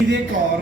ਦੇ ਕੌਰ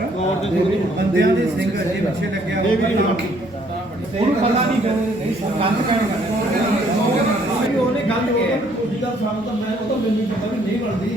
ਬੰਦਿਆਂ ਦੇ ਸਿੰਘ ਅਜੇ ਪਿੱਛੇ ਲੱਗਿਆ ਹੋਇਆ ਕੋਈ ਪਤਾ ਨਹੀਂ ਨਹੀਂ ਗੰਦ ਕਹਿਣਾ ਉਹਨੇ ਗੰਦ ਕਿਹਾ ਉਹਦੀ ਗੱਲ ਸਾਨੂੰ ਤਾਂ ਮੈਂ ਉਹ ਤਾਂ ਮੈਨੂੰ ਪਤਾ ਵੀ ਨਹੀਂ ਬਣਦੀ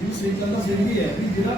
ਇਹ ਸੇਕਲ ਦਾ ਸਿੰਘ ਹੀ ਹੈ ਕਿ ਜਿਹੜਾ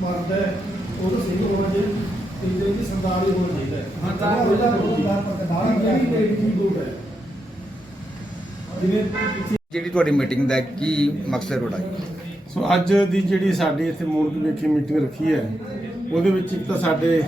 ਮਰਦਾ ਹੈ ਉਹ ਤਾਂ ਸਿੰਘ ਹੋਣਾ ਚਾਹੀਦਾ ਤੇ ਜਿਹੜੀ ਸੰਦਾਰੀ ਹੋਣਾ ਚਾਹੀਦਾ ਹਾਂ। ਤਾਂ ਉਹਦਾ ਬਾਹਰ ਪਤਾ ਬਾਹਰ ਮੇਰੀ ਮੇਰੀ ਦੂਰ ਹੈ। ਜਿਹੜੀ ਤੁਹਾਡੀ ਮੀਟਿੰਗ ਦਾ ਕੀ ਮਕਸਦ ਤੁਹਾਡਾ? ਸੋ ਅੱਜ ਦੀ ਜਿਹੜੀ ਸਾਡੀ ਇੱਥੇ ਮੂਰਤ ਵੇਖੀ ਮੀਟਿੰਗ ਰੱਖੀ ਹੈ ਉਹਦੇ ਵਿੱਚ ਇੱਕ ਤਾਂ ਸਾਡੇ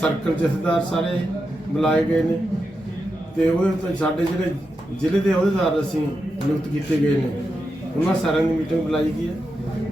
ਸਰਕਲ ਜਥੇਦਾਰ ਸਾਰੇ ਬੁਲਾਏ ਗਏ ਨੇ ਤੇ ਉਹਦੇ ਤੋਂ ਸਾਡੇ ਜਿਹੜੇ ਜ਼ਿਲ੍ਹੇ ਦੇ ਅਹੁਦੇਦਾਰ ਅਸੀਂ ਨਿਯੁਕਤ ਕੀਤੇ ਗਏ ਨੇ ਉਹਨਾਂ ਸਾਰਿਆਂ ਦੀ ਮੀਟਿੰਗ ਬੁਲਾਈ ਗਈ ਹੈ।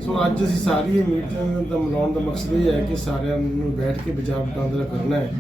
ਸੋ ਅੱਜ ਅਸੀਂ ਸਾਰੀ ਇਹ ਮੀਟਿੰਗ ਦਾ ਮਿਲਾਉਣ ਦਾ ਮਕਸਦ ਇਹ ਹੈ ਕਿ ਸਾਰਿਆਂ ਨੂੰ ਬੈਠ ਕੇ ਵਿਚਾਰ ਵਟਾਂਦਰਾ ਕਰਨਾ ਹੈ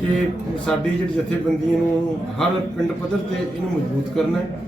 ਕਿ ਸਾਡੀ ਜਿਹੜੀ ਜਥੇਬੰਦੀ ਨੂੰ ਹਰ ਪਿੰਡ ਪੱਧਰ ਤੇ ਇਹਨੂੰ ਮਜ਼ਬੂਤ ਕਰਨਾ ਹੈ।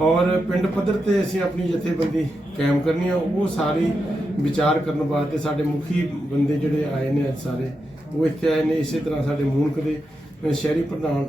ਔਰ ਪਿੰਡ ਪੱਧਰ ਤੇ ਅਸੀਂ ਆਪਣੀ ਜਥੇਬੰਦੀ ਕਾਇਮ ਕਰਨੀ ਆ। ਉਹ ਸਾਰੀ ਵਿਚਾਰ ਕਰਨ ਵਾਸਤੇ ਸਾਡੇ ਮੁਖੀ ਬੰਦੇ ਜਿਹੜੇ ਆਏ ਨੇ ਅੱਜ ਸਾਰੇ, ਉਹ ਇੱਥੇ ਆਏ ਨੇ, ਇਸੇ ਤਰ੍ਹਾਂ ਸਾਡੇ ਮੂਨਕ ਦੇ ਸ਼ਹਿਰੀ ਪ੍ਰਧਾਨ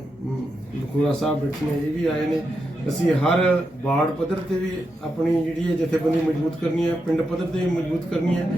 ਬਖੂਰਾ ਸਾਹਿਬ ਬੈਠੇ ਨੇ, ਇਹ ਵੀ ਆਏ ਨੇ। ਅਸੀਂ ਹਰ ਵਾਰਡ ਪੱਧਰ ਤੇ ਵੀ ਆਪਣੀ ਜਿਹੜੀ ਹੈ ਜਥੇਬੰਦੀ ਮਜ਼ਬੂਤ ਕਰਨੀ ਹੈ, ਪਿੰਡ ਪੱਧਰ ਤੇ ਵੀ ਮਜ਼ਬੂਤ ਕਰਨੀ ਹੈ,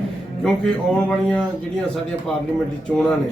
ਕਿਉਂਕਿ ਆਉਣ ਵਾਲੀਆਂ ਜਿਹੜੀਆਂ ਸਾਡੀਆਂ ਪਾਰਲੀਮੈਂਟ ਦੀ ਚੋਣਾਂ ਨੇ,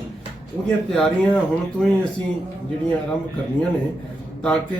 ਉਹਦੀਆਂ ਤਿਆਰੀਆਂ ਹੁਣ ਤੋਂ ਹੀ ਅਸੀਂ ਜਿਹੜੀਆਂ ਆਰੰਭ ਕਰਨੀਆਂ ਨੇ ਤਾਂ ਕਿ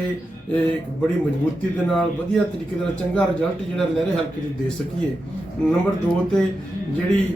ਇਹ ਇੱਕ ਬੜੀ ਮਜ਼ਬੂਤੀ ਦੇ ਨਾਲ, ਵਧੀਆ ਤਰੀਕੇ ਨਾਲ, ਚੰਗਾ ਰਿਜ਼ਲਟ ਜਿਹੜਾ ਲਹਿਰੇ ਹਲਕੇ 'ਚ ਦੇ ਸਕੀਏ। ਨੰਬਰ 2 ਤੇ ਜਿਹੜੀ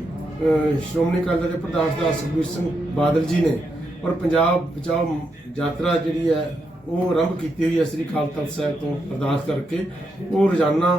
ਸ਼੍ਰੋਮਣੀ ਅਕਾਲੀ ਦਲ ਦੇ ਪ੍ਰਧਾਨ ਸਰਦਾਰ ਸੁਖਬੀਰ ਸਿੰਘ ਬਾਦਲ ਜੀ ਨੇ ਔਰ ਪੰਜਾਬ ਬਚਾਓ ਯਾਤਰਾ ਜਿਹੜੀ ਹੈ, ਉਹ ਆਰੰਭ ਕੀਤੀ ਹੋਈ ਹੈ ਸ੍ਰੀ ਅਕਾਲ ਤਖਤ ਸਾਹਿਬ ਤੋਂ ਅਰਦਾਸ ਕਰਕੇ। ਉਹ ਰੋਜ਼ਾਨਾ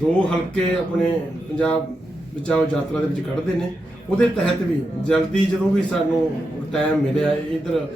ਦੋ ਹਲਕੇ ਆਪਣੇ ਪੰਜਾਬ ਬਚਾਓ ਯਾਤਰਾ ਦੇ ਵਿੱਚ ਕੱਢਦੇ ਨੇ। ਉਹਦੇ ਤਹਿਤ ਵੀ ਜਲਦੀ ਜਦੋਂ ਵੀ ਸਾਨੂੰ ਟਾਈਮ ਮਿਲਿਆ, ਇਧਰ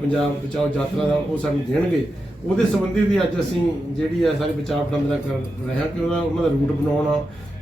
ਪੰਜਾਬ ਬਚਾਓ ਯਾਤਰਾ ਦਾ, ਉਹ ਸਾਨੂੰ ਦੇਣਗੇ। ਉਹਦੇ ਸੰਬੰਧੀ ਵੀ ਅੱਜ ਅਸੀਂ ਜਿਹੜੀ ਹੈ ਸਾਰੇ ਬਚਾਅ ਫੰਡਰਾ ਕਰ ਰਹੇ ਹਾਂ ਕਿ ਉਹਦਾ ਉਹਨਾਂ ਦਾ ਰੂਟ ਬਣਾਉਣਾ,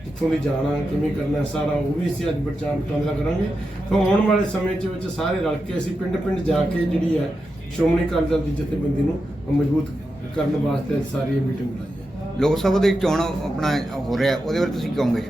ਕਿੱਥੋਂ ਦੀ ਜਾਣਾ, ਕਿਵੇਂ ਕਰਨਾ, ਸਾਰਾ ਉਹ ਵੀ ਅਸੀਂ ਅੱਜ ਬਚਾਅ ਫੰਡਰਾ ਕਰਾਂਗੇ। ਤਾਂ ਆਉਣ ਵਾਲੇ ਸਮੇਂ 'ਚ ਵਿੱਚ ਸਾਰੇ ਰਲ ਕੇ ਅਸੀਂ ਪਿੰਡ ਪਿੰਡ ਜਾ ਕੇ ਜਿਹੜੀ ਹੈ ਸ਼੍ਰੋਮਣੀ ਅਕਾਲੀ ਦਲ ਦੀ ਜਥੇਬੰਦੀ ਨੂੰ ਮਜ਼ਬੂਤ ਕਰਨ ਵਾਸਤੇ ਅੱਜ ਸਾਰੀ ਇਹ ਮੀਟਿੰਗ ਬੁਲਾਈ ਹੈ ਲੋਕ ਸਭਾ ਦੀ ਚੋਣ ਆਪਣਾ ਹੋ ਰਿਹਾ, ਉਹਦੇ ਬਾਰੇ ਤੁਸੀਂ ਕੀ ਕਹੋਗੇ?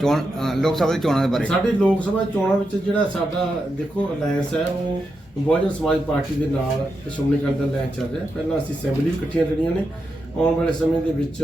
ਚੋਣ ਅ, ਲੋਕ ਸਭਾ ਦੀ ਚੋਣਾਂ ਦੇ ਬਾਰੇ। ਸਾਡੇ ਲੋਕ ਸਭਾ ਚੋਣਾਂ ਵਿੱਚ ਜਿਹੜਾ ਸਾਡਾ ਦੇਖੋ ਅਲਾਇੰਸ ਹੈ ਉਹ ਬਹੁਜਨ ਸਮਾਜ ਪਾਰਟੀ ਦੇ ਨਾਲ ਸ਼੍ਰੋਮਣੀ ਅਕਾਲੀ ਦਲ ਅਲਾਇੰਸ ਚੱਲ ਰਿਹਾ। ਪਹਿਲਾਂ ਅਸੀਂ ਅਸੈਂਬਲੀ ਵੀ ਇਕੱਠੀਆਂ ਲੜੀਆਂ ਨੇ। ਆਉਣ ਵਾਲੇ ਸਮੇਂ ਦੇ ਵਿੱਚ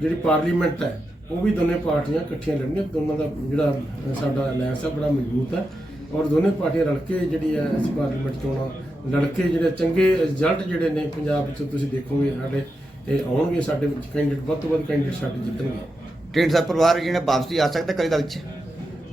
ਜਿਹੜੀ ਪਾਰਲੀਮੈਂਟ ਹੈ ਉਹ ਵੀ ਦੋਨੇ ਪਾਰਟੀਆਂ ਇਕੱਠੀਆਂ ਲੜਨੀਆਂ ਦੋਨਾਂ ਦਾ ਜਿਹੜਾ ਸਾਡਾ ਅਲਾਇੰਸ ਹੈ ਬੜਾ ਮਜ਼ਬੂਤ ਹੈ। ਔਰ ਦੋਨੇ ਪਾਰਟੀਆਂ ਰਲ ਕੇ ਜਿਹੜੀ ਹੈ ਅਸੀਂ ਪਾਰਲੀਮੈਂਟ ਚੋਣਾਂ ਲੜ ਕੇ ਜਿਹੜੇ ਚੰਗੇ ਰਿਜ਼ਲਟ ਜਿਹੜੇ ਨੇ ਪੰਜਾਬ ਵਿੱਚ ਤੁਸੀਂ ਦੇਖੋਗੇ ਸਾਡੇ ਇਹ ਆਉਣਗੇ ਸਾਡੇ ਵਿੱਚ ਕੈਂਡੀਡੇਟ ਵੱਧ ਤੋਂ ਵੱਧ ਕੈਂਡੀਡੇਟ ਸਾਡੇ ਜਿੱਤਣਗੇ। ਢੀਂਡ ਸਾਹਿਬ ਪਰਿਵਾਰ ਜਿਹਨੇ ਵਾਪਸੀ ਆ ਸਕਦਾ ਅਕਾਲੀ ਦਲ ਚ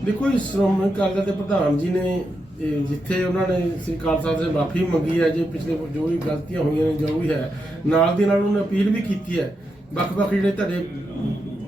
ਦੇਖੋ ਇਸ ਸ਼੍ਰੋਮਣੀ ਅਕਾਲੀ ਦਲ ਦੇ ਪ੍ਰਧਾਨ ਜੀ ਨੇ, ਇਹ ਜਿੱਥੇ ਉਹਨਾਂ ਨੇ ਸ੍ਰੀ ਅਕਾਲ ਸਾਹਿਬ ਸੇ ਮਾਫੀ ਮੰਗੀ ਹੈ, ਜੇ ਪਿਛਲੇ ਜੋ ਵੀ ਗਲਤੀਆਂ ਹੋਈਆਂ ਨੇ, ਜੋ ਵੀ ਹੈ, ਨਾਲ ਦੀ ਨਾਲ ਉਹਨੇ ਅਪੀਲ ਵੀ ਕੀਤੀ ਹੈ। ਵੱਖ-ਵੱਖ ਜਿਹੜੇ ਤੁਹਾਡੇ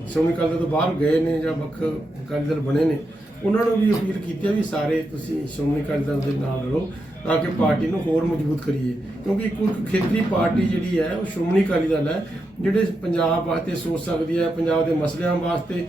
ਸ਼੍ਰੋਮਣੀ ਅਕਾਲੀ ਦਲ ਤੋਂ ਬਾਹਰ ਗਏ ਨੇ ਜਾਂ ਵੱਖ ਅਕਾਲੀ ਦਲ ਬਣੇ ਨੇ ਉਹਨਾਂ ਨੂੰ ਵੀ ਅਪੀਲ ਕੀਤੀ ਹੈ ਵੀ ਸਾਰੇ ਤੁਸੀਂ ਸ਼੍ਰੋਮਣੀ ਅਕਾਲੀ ਦਲ ਦੇ ਨਾਲ ਰਹੋ ਤਾਂ ਕਿ ਪਾਰਟੀ ਨੂੰ ਹੋਰ ਮਜ਼ਬੂਤ ਕਰੀਏ। ਕਿਉਂਕਿ ਇੱਕ ਖੇਤਰੀ ਪਾਰਟੀ ਜਿਹੜੀ ਹੈ ਉਹ ਸ਼੍ਰੋਮਣੀ ਅਕਾਲੀ ਦਲ ਹੈ ਜਿਹੜੇ ਪੰਜਾਬ ਵਾਸਤੇ ਸੋਚ ਸਕਦੀ ਹੈ ਪੰਜਾਬ ਦੇ ਮਸਲਿਆਂ ਵਾਸਤੇ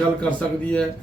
ਗੱਲ ਕਰ ਸਕਦੀ ਹੈ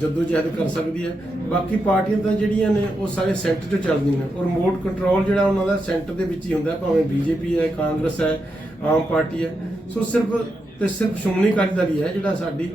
ਜਦੋਂ ਜਹਿਦ ਕਰ ਸਕਦੀ ਹੈ। ਬਾਕੀ ਪਾਰਟੀਆਂ ਤਾਂ ਜਿਹੜੀਆਂ ਨੇ ਉਹ ਸਾਰੇ ਸੈਂਟਰ 'ਚ ਚੱਲਦੀਆਂ ਨੇ। ਔਰ ਰਿਮੋਟ ਕੰਟਰੋਲ ਜਿਹੜਾ ਉਹਨਾਂ ਦਾ ਸੈਂਟਰ ਦੇ ਵਿੱਚ ਹੀ ਹੁੰਦਾ ਹੈ, ਭਾਵੇਂ ਬੀਜੇਪੀ ਹੈ ਕਾਂਗਰਸ ਹੈ ਆਮ ਪਾਰਟੀ ਹੈ। ਸੋ ਸਿਰਫ ਤੇ ਸਿਰਫ ਸ਼੍ਰੋਮਣੀ ਅਕਾਲੀ ਦਲ ਹੀ ਹੈ ਜਿਹੜਾ ਸਾਡੀ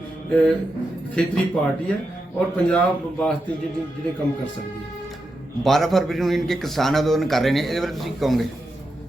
ਖੇਤਰੀ ਪਾਰਟੀ ਹੈ। ਔਰ ਪੰਜਾਬ ਵਾਸਤੇ ਜਿਹੜੀ ਜਿਹੜੇ ਕੰਮ ਕਰ ਸਕਦੀ ਹੈ। 12 ਫਰਵਰੀ ਨੂੰ ਇਨਕੇ ਕਿਸਾਨ ਅੰਦੋਲਨ ਕਰ ਰਹੇ ਨੇ ਇਹਦੇ ਬਾਰੇ ਤੁਸੀਂ ਕੀ ਕਹੋਗੇ?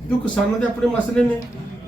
ਜੋ ਕਿਸਾਨਾਂ ਦੇ ਆਪਣੇ ਮਸਲੇ ਨੇ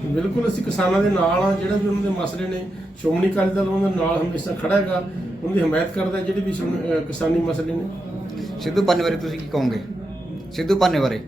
ਬਿਲਕੁਲ ਅਸੀਂ ਕਿਸਾਨਾਂ ਦੇ ਨਾਲ ਆ ਜਿਹੜੇ ਵੀ ਉਹਨਾਂ ਦੇ ਮਸਲੇ ਨੇ ਸ਼੍ਰੋਮਣੀ ਅਕਾਲੀ ਦਲ ਉਹਨਾਂ ਦੇ ਨਾਲ ਹਮੇਸ਼ਾ ਖੜਾ ਹੈਗਾ ਉਹਨਾਂ ਦੀ ਹਮਾਇਤ ਕਰਦਾ ਜਿਹੜੇ ਵੀ ਸ਼੍ਰੋਮਣੀ- ਅਹ ਕਿਸਾਨੀ ਮਸਲੇ ਨੇ। ਸਿੱਧੂ ਪਾਨੇ ਬਾਰੇ ਤੁਸੀਂ ਕੀ ਕਹੋਗੇ? ਸਿੱਧੂ ਪਾਨੇ ਬਾਰੇ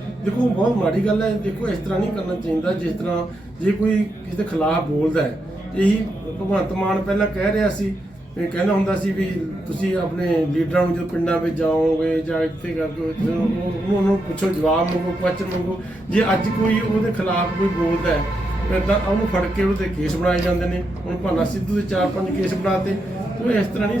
ਦੇਖੋ ਬਹੁਤ ਮਾੜੀ ਗੱਲ ਹੈ ਦੇਖੋ ਇਸ ਤਰ੍ਹਾਂ ਨਹੀਂ ਕਰਨਾ ਚਾਹੀਦਾ ਜਿਸ ਤਰ੍ਹਾਂ ਜੇ ਕੋਈ ਕਿਸੇ ਦੇ ਖਿਲਾਫ ਬੋਲਦਾ ਹੈ। ਇਹੀ ਭਗਵੰਤ ਮਾਨ ਪਹਿਲਾਂ ਕਹਿ ਰਿਹਾ ਸੀ ਇਹ ਕਹਿੰਦਾ ਹੁੰਦਾ ਸੀ ਵੀ ਤੁਸੀਂ ਆਪਣੇ ਲੀਡਰਾਂ ਨੂੰ ਜਦੋਂ ਪਿੰਡਾਂ ਵਿੱਚ ਜਾਓਗੇ ਜਾਂ ਇੱਥੇ ਕਰਕੇ ਉਹਨੂੰ ਉਹਨੂੰ- ਪੁੱਛੋ, ਜਵਾਬ ਮੰਗੋ, ਕੁਐਸਚਨ ਮੰਗੋ। ਜੇ ਅੱਜ ਕੋਈ ਉਹਦੇ ਖਿਲਾਫ ਕੋਈ ਬੋਲਦਾ ਹੈ ਤਾਂ ਉਹਨੂੰ ਫੜ ਕੇ ਉਹਦੇ ਕੇਸ ਬਣਾਏ ਜਾਂਦੇ ਨੇ। ਹੁਣ ਭਾਨਾ ਸਿੱਧੂ ਦੇ ਚਾਰ ਪੰਜ ਕੇਸ ਬਣਾਤੇ। ਉਹ ਇਸ ਤਰ੍ਹਾਂ ਨਹੀਂ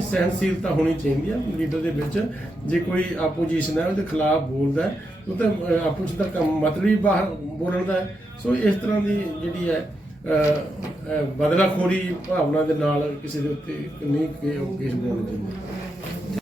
ਸਹਿਨਸ਼ੀਲਤਾ ਹੋਣੀ ਚਾਹੀਦੀ ਹੈ ਲੀਡਰ ਦੇ ਵਿੱਚ। ਜੇ ਕੋਈ ਆਪੋਜੀਸ਼ਨ ਹੈ, ਉਹਦੇ ਖਿਲਾਫ ਬੋਲਦਾ ਉਹ ਤਾਂ ਆਪੋਜੀਸ਼ਨ ਦਾ ਕੰਮ ਮਤਲਬ ਹੀ ਬਾਹਰ ਬੋਲਣ ਦਾ ਸੋ ਇਸ ਤਰ੍ਹਾਂ ਦੀ ਜਿਹੜੀ ਹੈ ਬਦਲਾਖੋਰੀ ਭਾਵਨਾ ਦੇ ਨਾਲ ਕਿਸੇ ਦੇ ਉੱਤੇ ਨਹੀਂ ਕਿ ਉਹ ਕੇਸ ਬਣਾਉਣਾ ਚਾਹੀਦਾ।